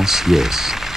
nas jest.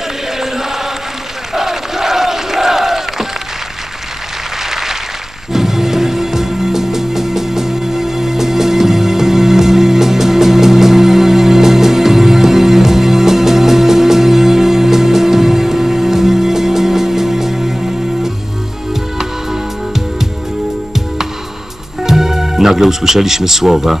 Nagle usłyszeliśmy słowa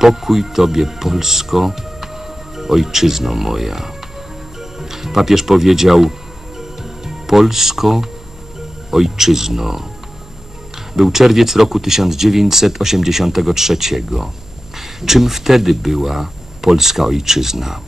Pokój Tobie, Polsko, ojczyzno moja. Papież powiedział Polsko, ojczyzno. Był czerwiec roku 1983. Czym wtedy była polska ojczyzna?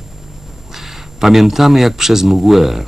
Pamiętamy, jak przez mgłę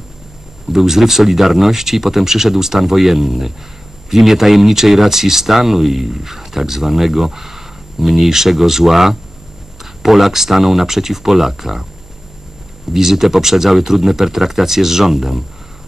był zryw Solidarności i potem przyszedł stan wojenny. W imię tajemniczej racji stanu i tak zwanego mniejszego zła Polak stanął naprzeciw Polaka. Wizytę poprzedzały trudne pertraktacje z rządem.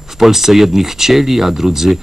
W Polsce jedni chcieli, a drudzy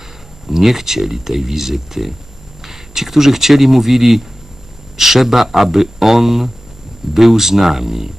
nie chcieli tej wizyty. Ci, którzy chcieli, mówili trzeba, aby on był z nami,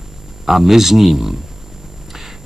a my z nim.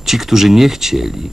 Ci, którzy nie chcieli,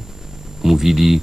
mówili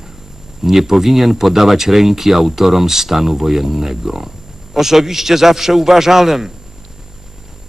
nie powinien podawać ręki autorom stanu wojennego. Osobiście zawsze uważałem,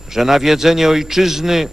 że nawiedzenie ojczyzny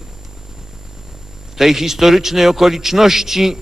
w tej historycznej okoliczności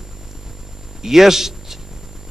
jest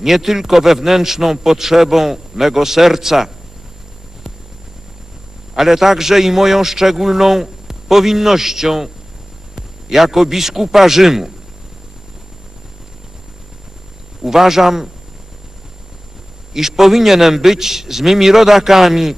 nie tylko wewnętrzną potrzebą mego serca, ale także i moją szczególną powinnością jako biskupa Rzymu. Uważam, iż powinienem być z mymi rodakami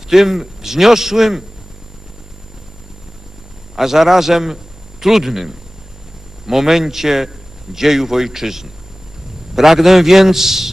w tym wzniosłym, a zarazem trudnym momencie dziejów ojczyzny. Pragnę więc,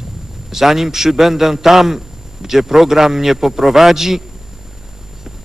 zanim przybędę tam, gdzie program mnie poprowadzi,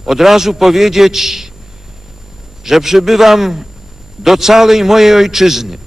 od razu powiedzieć, że przybywam do całej mojej ojczyzny,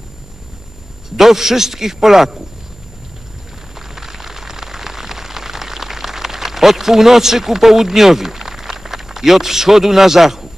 do wszystkich Polaków, od północy ku południowi i od wschodu na zachód.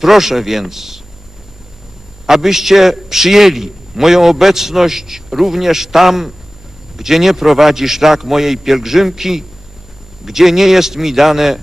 Proszę więc, abyście przyjęli moją obecność również tam, gdzie nie prowadzi szlak mojej pielgrzymki, gdzie nie jest mi dane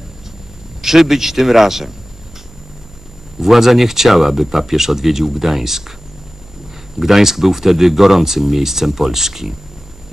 przybyć tym razem. Władza nie chciała, by papież odwiedził Gdańsk. Gdańsk był wtedy gorącym miejscem Polski.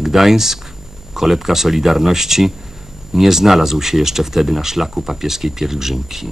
Gdańsk, kolebka Solidarności, nie znalazł się jeszcze wtedy na szlaku papieskiej pielgrzymki.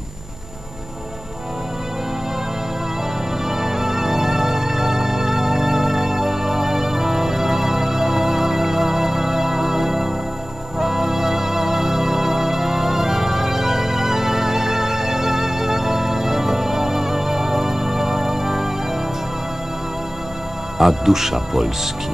A dusza Polski,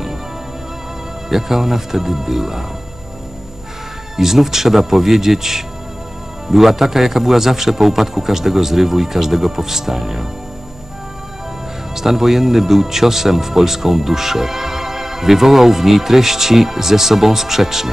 jaka ona wtedy była? I znów trzeba powiedzieć, była taka, jaka była zawsze po upadku każdego zrywu i każdego powstania. Stan wojenny był ciosem w polską duszę. Wywołał w niej treści ze sobą sprzeczne.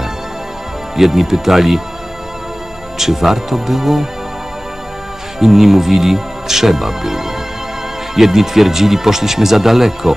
Jedni pytali, czy warto było? Inni mówili, trzeba było. Jedni twierdzili, poszliśmy za daleko.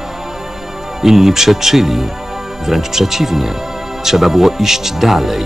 Inni przeczyli, wręcz przeciwnie, trzeba było iść dalej.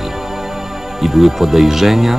I były podejrzenia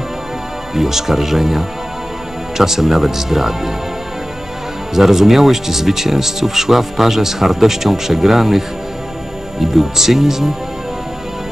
i oskarżenia, czasem nawet zdrady. Zarozumiałość zwycięzców szła w parze z hardością przegranych i był cynizm,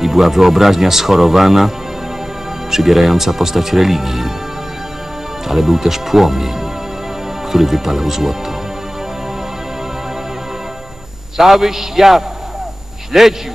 i była wyobraźnia schorowana, przybierająca postać religii, ale był też płomień, który wypalał złoto. Cały świat śledził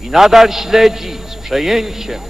i nadal śledzi przejęciem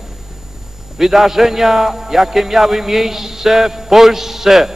wydarzenia, jakie miały miejsce w Polsce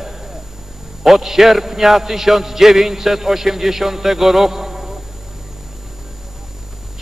od sierpnia 1980 roku,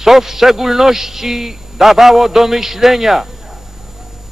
co w szczególności dawało do myślenia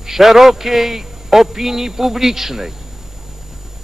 szerokiej opinii publicznej.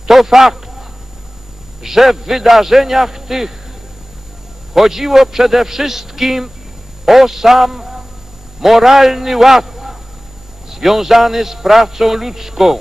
To fakt, że w wydarzeniach tych chodziło przede wszystkim o sam moralny ład związany z pracą ludzką,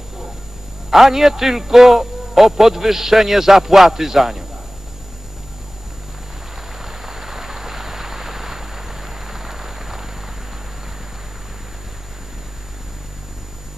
a nie tylko o podwyższenie zapłaty za nią.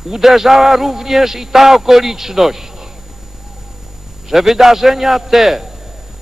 Uderzała również i ta okoliczność, że wydarzenia te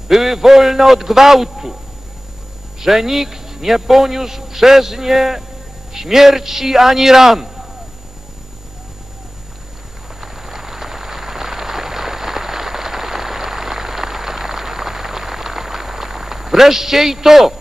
były wolne od gwałtu, że nikt nie poniósł przez nie śmierci ani ran. Wreszcie i to,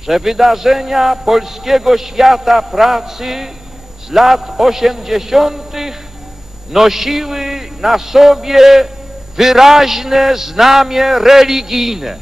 że wydarzenia polskiego świata pracy z lat osiemdziesiątych nosiły na sobie wyraźne znamie religijne.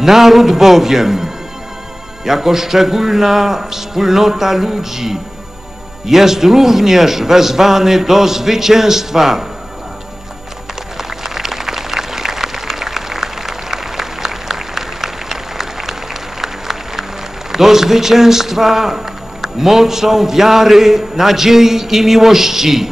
Naród bowiem, jako szczególna wspólnota ludzi, jest również wezwany do zwycięstwa. Do zwycięstwa mocą wiary, nadziei i miłości.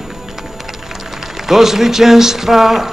Do zwycięstwa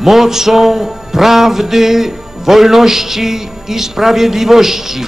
mocą prawdy, wolności i sprawiedliwości.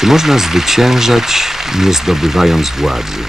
Czy można zwyciężać, nie zdobywając władzy?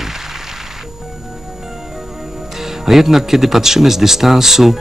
A jednak, kiedy patrzymy z dystansu,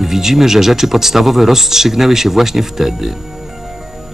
widzimy, że rzeczy podstawowe rozstrzygnęły się właśnie wtedy.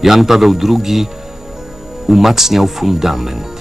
Jan Paweł II umacniał fundament.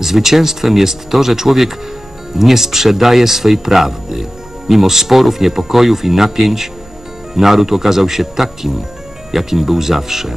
Zwycięstwem jest to, że człowiek nie sprzedaje swej prawdy. Mimo sporów, niepokojów i napięć, naród okazał się takim, jakim był zawsze.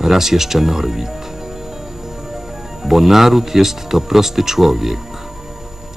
Raz jeszcze Norwid. Bo naród jest to prosty człowiek,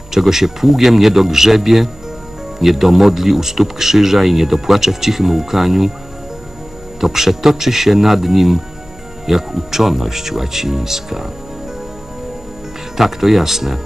czego się pługiem nie dogrzebie, nie domodli u stóp krzyża i nie dopłacze w cichym łkaniu, to przetoczy się nad nim jak uczoność łacińska. Tak, to jasne.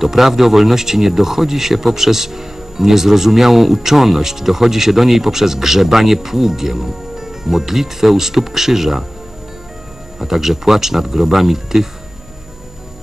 Do prawdy o wolności nie dochodzi się poprzez niezrozumiałą uczoność, dochodzi się do niej poprzez grzebanie pługiem, modlitwę u stóp krzyża, a także płacz nad grobami tych,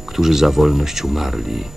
którzy za wolność umarli.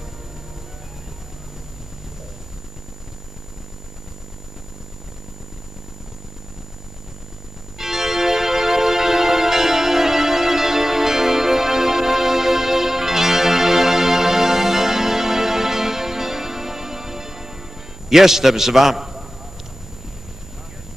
Jestem z wami.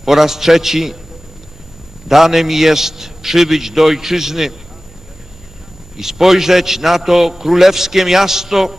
Po raz trzeci dane mi jest przybyć do ojczyzny i spojrzeć na to królewskie miasto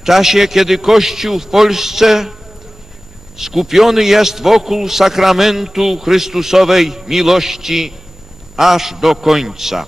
w czasie, kiedy Kościół w Polsce skupiony jest wokół sakramentu Chrystusowej miłości aż do końca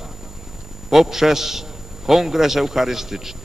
poprzez Kongres Eucharystyczny.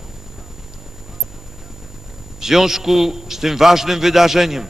W związku z tym ważnym wydarzeniem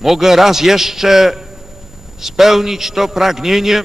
mogę raz jeszcze spełnić to pragnienie,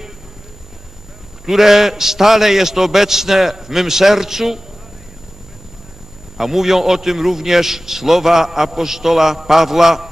które stale jest obecne w mym sercu, a mówią o tym również słowa apostola Pawła,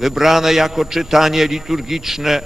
wybrane jako czytanie liturgiczne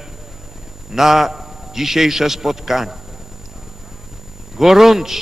na dzisiejsze spotkanie. Gorąco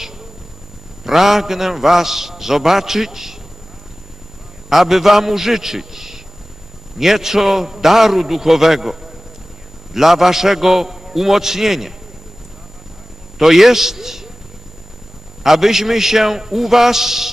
pragnę Was zobaczyć, aby Wam użyczyć nieco daru duchowego dla Waszego umocnienia. To jest, abyśmy się u Was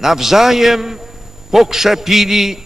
nawzajem pokrzepili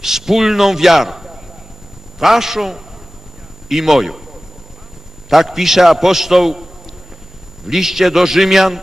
wspólną wiarą, Waszą i moją. Tak pisze apostoł w liście do Rzymian,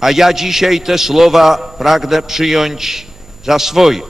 a ja dzisiaj te słowa pragnę przyjąć za swoje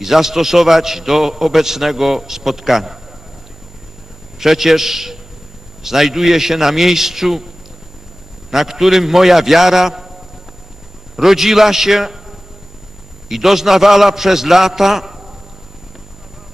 i zastosować do obecnego spotkania. Przecież znajduję się na miejscu, na którym moja wiara rodziła się i doznawała przez lata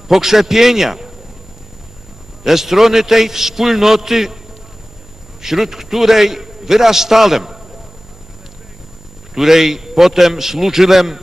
pokrzepienia ze strony tej wspólnoty, wśród której wyrastałem której potem służyłem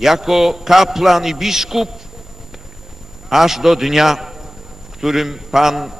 jako kaplan i biskup, aż do dnia, w którym Pan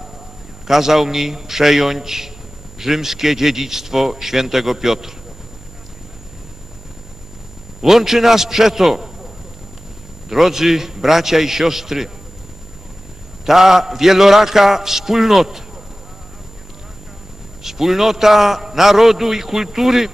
kazał mi przejąć rzymskie dziedzictwo świętego Piotra. Łączy nas przeto, drodzy bracia i siostry, ta wieloraka wspólnota, wspólnota narodu i kultury,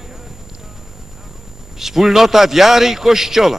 wspólnota wiary i Kościoła.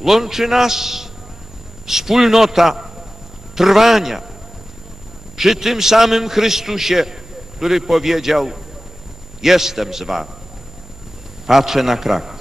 Łączy nas wspólnota trwania przy tym samym Chrystusie, który powiedział, jestem z wami. Patrzę na Kraków,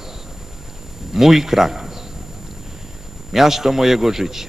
mój Kraków, miasto mojego życia,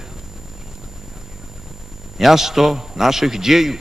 miasto naszych dziejów,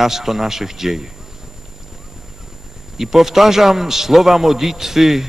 miasto naszych dziejów. I powtarzam słowa modlitwy,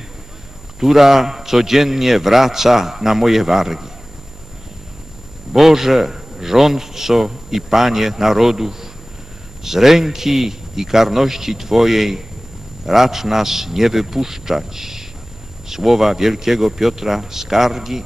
która codziennie wraca na moje wargi. Boże, rządco i Panie narodów, z ręki i karności Twojej racz nas nie wypuszczać. Słowa wielkiego Piotra Skargi,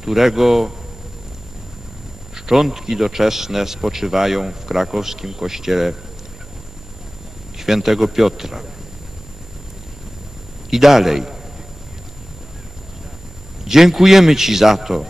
którego szczątki doczesne spoczywają w krakowskim kościele świętego Piotra. I dalej. Dziękujemy Ci za to,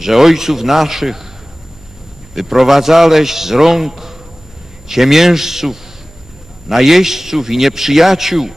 że ojców naszych wyprowadzałeś z rąk ciemiężców, najeźdźców i nieprzyjaciół,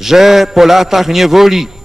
że po latach niewoli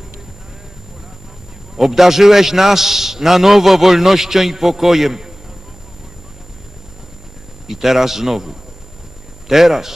obdarzyłeś nas na nowo wolnością i pokojem. I teraz znowu, teraz,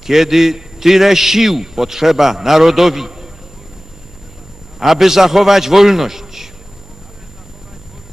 kiedy tyle sił potrzeba narodowi, aby zachować wolność,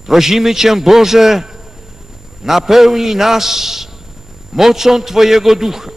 prosimy Cię, Boże, napełnij nas mocą Twojego Ducha.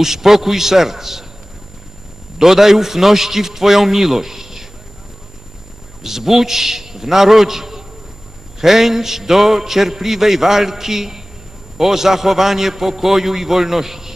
Uspokój serce, dodaj ufności w Twoją miłość, wzbudź w narodzie chęć do cierpliwej walki o zachowanie pokoju i wolności.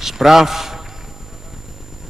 Spraw,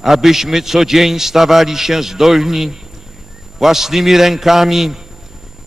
abyśmy co dzień stawali się zdolni własnymi rękami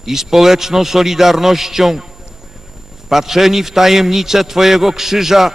i społeczną solidarnością, wpatrzeni w tajemnicę Twojego krzyża,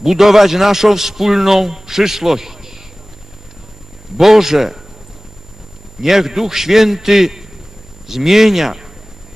budować naszą wspólną przyszłość. Boże, niech Duch Święty zmienia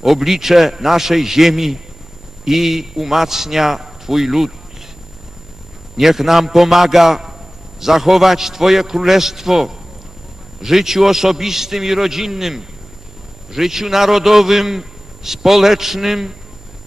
oblicze naszej ziemi i umacnia Twój lud. Niech nam pomaga zachować Twoje królestwo w życiu osobistym i rodzinnym, w życiu narodowym, społecznym,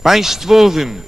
państwowym.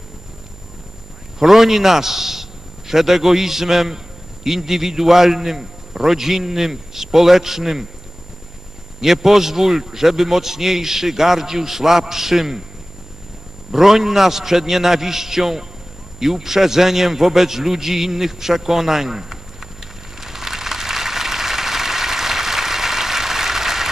Chroni nas przed egoizmem indywidualnym, rodzinnym, społecznym. Nie pozwól, żeby mocniejszy gardził słabszym. Broń nas przed nienawiścią i uprzedzeniem wobec ludzi innych przekonań.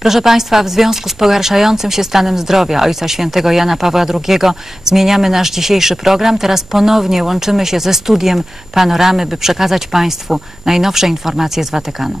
Proszę Państwa, w związku z pogarszającym się stanem zdrowia Ojca Świętego Jana Pawła II zmieniamy nasz dzisiejszy program. Teraz ponownie łączymy się ze studiem Panoramy, by przekazać Państwu najnowsze informacje z Watykanu.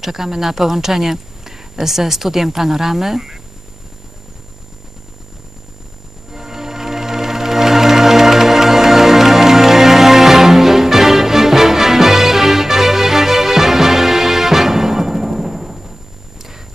Czekamy na połączenie ze studiem Panoramy.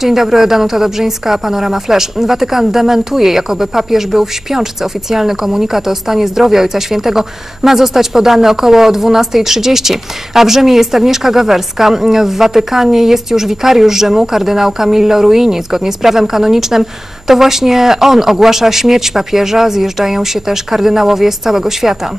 Dzień dobry, Danuta Dobrzyńska, Panorama Flash. Watykan dementuje, jakoby papież był w śpiączce. Oficjalny komunikat o stanie zdrowia Ojca Świętego ma zostać podany około 12.30. A w Rzymie jest Agnieszka Gawerska. W Watykanie jest już wikariusz Rzymu, kardynał Camillo Ruini. Zgodnie z prawem kanonicznym to właśnie on ogłasza śmierć papieża. Zjeżdżają się też kardynałowie z całego świata.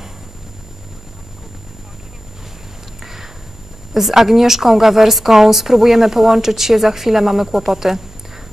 Z Agnieszką Gawerską spróbujemy połączyć się, za chwilę mamy kłopoty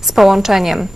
z połączeniem.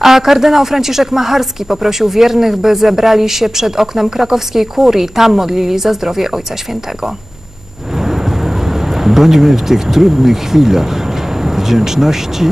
A kardynał Franciszek Macharski poprosił wiernych, by zebrali się przed oknem krakowskiej kurii. Tam modlili za zdrowie Ojca Świętego. Bądźmy w tych trudnych chwilach wdzięczności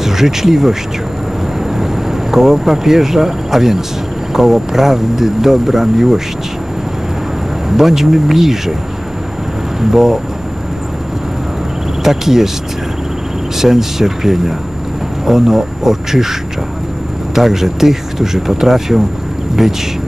z życzliwością. Koło papieża, a więc koło prawdy, dobra, miłości. Bądźmy bliżej, bo taki jest sens cierpienia. Ono oczyszcza także tych, którzy potrafią być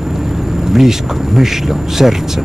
blisko, myślą, sercem,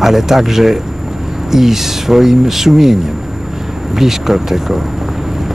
ale także i swoim sumieniem blisko tego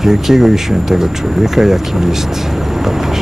wielkiego i świętego człowieka, jakim jest papież.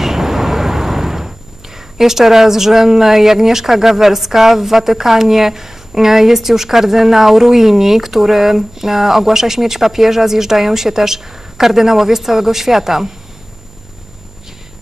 Jeszcze raz Rzym i Agnieszka Gawerska w Watykanie jest już kardynał Ruini, który e, ogłasza śmierć papieża. Zjeżdżają się też kardynałowie z całego świata.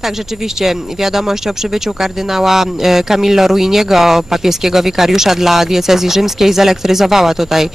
Tak, rzeczywiście wiadomość o przybyciu kardynała e, Camillo Ruiniego, papieskiego wikariusza dla diecezji rzymskiej zelektryzowała tutaj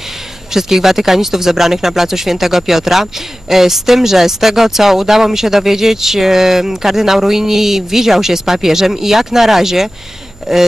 wszystkich watykanistów zebranych na placu Świętego Piotra. E, Z tym, że z tego co udało mi się dowiedzieć, e, kardynał Ruini widział się z papieżem i jak na razie e,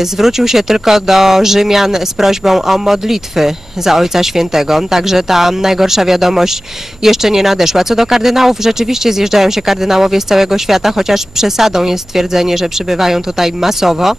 zwrócił się tylko do Rzymian z prośbą o modlitwy za Ojca Świętego, także ta najgorsza wiadomość jeszcze nie nadeszła. Co do kardynałów, rzeczywiście zjeżdżają się kardynałowie z całego świata, chociaż przesadą jest stwierdzenie, że przybywają tutaj masowo.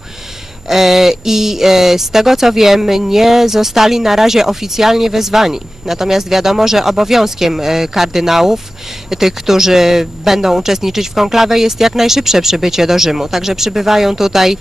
E, I e, z tego co wiem, nie zostali na razie oficjalnie wezwani. Natomiast wiadomo, że obowiązkiem kardynałów, tych, którzy będą uczestniczyć w konklawę, jest jak najszybsze przybycie do Rzymu. Także przybywają tutaj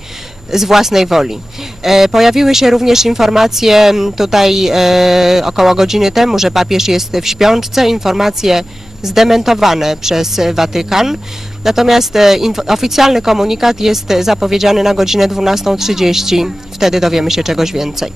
z własnej woli. E, Pojawiły się również informacje tutaj e, około godziny temu, że papież jest w śpiączce. Informacje zdementowane przez Watykan. Natomiast e, oficjalny komunikat jest zapowiedziany na godzinę 12.30. Wtedy dowiemy się czegoś więcej.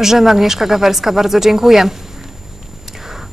Rzym, Agnieszka Gawerska, bardzo dziękuję.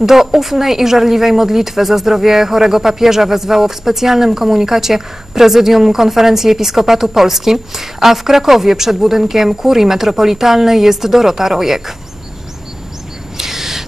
Do ufnej i żarliwej modlitwy za zdrowie chorego papieża wezwało w specjalnym komunikacie Prezydium Konferencji Episkopatu Polski, a w Krakowie przed budynkiem Kurii Metropolitalnej jest Dorota Rojek.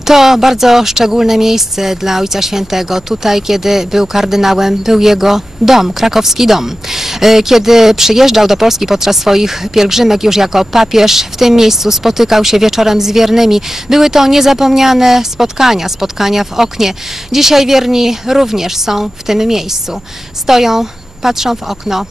To bardzo szczególne miejsce dla Ojca Świętego. Tutaj, kiedy był kardynałem, był jego dom, krakowski dom. E, Kiedy przyjeżdżał do Polski podczas swoich pielgrzymek już jako papież, w tym miejscu spotykał się wieczorem z wiernymi. Były to niezapomniane spotkania, spotkania w oknie. Dzisiaj wierni również są w tym miejscu. Stoją, patrzą w okno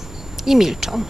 i milczą.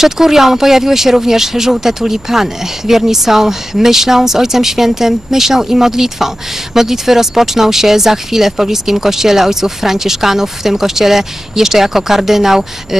Przed kurią pojawiły się również żółte tulipany. Wierni są myślą z Ojcem Świętym, myślą i modlitwą. Modlitwy rozpoczną się za chwilę w pobliskim kościele ojców franciszkanów. W tym kościele jeszcze jako kardynał y,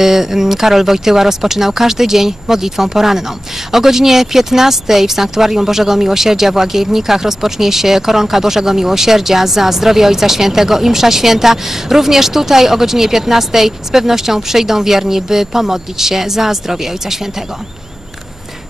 y, Karol Wojtyła rozpoczynał każdy dzień modlitwą poranną. O godzinie 15 w Sanktuarium Bożego Miłosierdzia w Łagiewnikach rozpocznie się koronka Bożego Miłosierdzia za zdrowie Ojca Świętego i msza święta. Również tutaj o godzinie 15 z pewnością przyjdą wierni, by pomodlić się za zdrowie Ojca Świętego.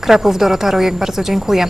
Kraków, Dorota Rojek, bardzo dziękuję.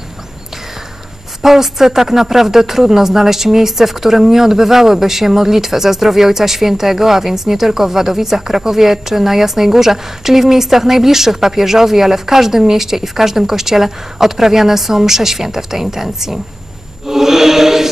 W Polsce tak naprawdę trudno znaleźć miejsce, w którym nie odbywałyby się modlitwy za zdrowie Ojca Świętego, a więc nie tylko w Wadowicach, Krakowie czy na Jasnej Górze, czyli w miejscach najbliższych papieżowi, ale w każdym mieście i w każdym kościele odprawiane są msze święte w tej intencji. Kłaniamy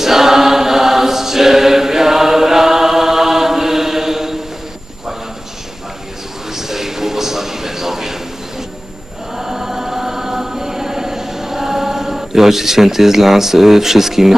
Ojciec Święty jest dla nas y, wszystkim.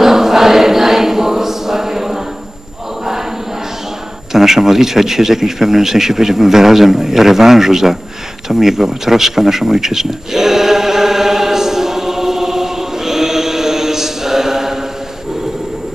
Ta nasza modlitwa dzisiaj jest w jakimś pewnym sensie powiedziałbym wyrazem rewanżu za tą jego troskę o naszą ojczyznę.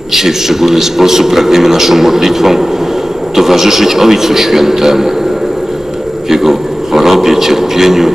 Dzisiaj w szczególny sposób pragniemy naszą modlitwą towarzyszyć Ojcu Świętemu w Jego chorobie, cierpieniu,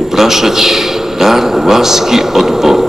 upraszać dar łaski od Boga,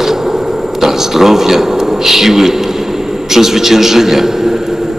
dar zdrowia, siły, przezwyciężenia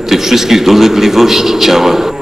tych wszystkich dolegliwości ciała.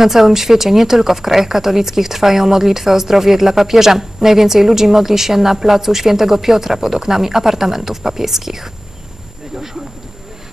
Na całym świecie, nie tylko w krajach katolickich, trwają modlitwy o zdrowie dla papieża. Najwięcej ludzi modli się na placu Świętego Piotra pod oknami apartamentów papieskich.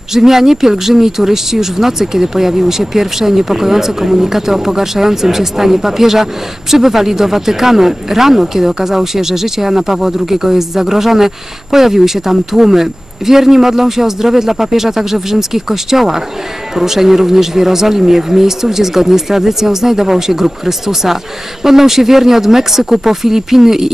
Rzymianie, pielgrzymi i turyści już w nocy, kiedy pojawiły się pierwsze niepokojące komunikaty o pogarszającym się stanie papieża, przybywali do Watykanu. Rano, kiedy okazało się, że życie Jana Pawła II jest zagrożone, pojawiły się tam tłumy. Wierni modlą się o zdrowie dla papieża także w rzymskich kościołach. Poruszeni również w Jerozolimie, w miejscu, gdzie zgodnie z tradycją znajdował się grób Chrystusa. Modlą się wierni od Meksyku po Filipiny i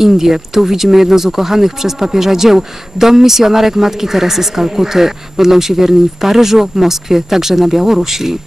Indie. Tu widzimy jedno z ukochanych przez papieża dzieł, dom misjonarek Matki Teresy z Kalkuty. Modlą się wierni w Paryżu, Moskwie, także na Białorusi.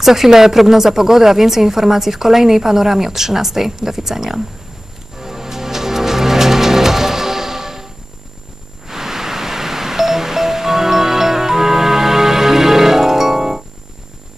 Za chwilę prognoza pogody, a więcej informacji w kolejnej panoramie o 13. Do widzenia.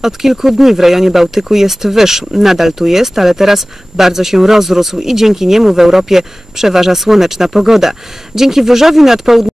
Od kilku dni w rejonie Bałtyku jest wyż. Nadal tu jest, ale teraz bardzo się rozrósł i dzięki niemu w Europie przeważa słoneczna pogoda. Dzięki wyżowi nad południem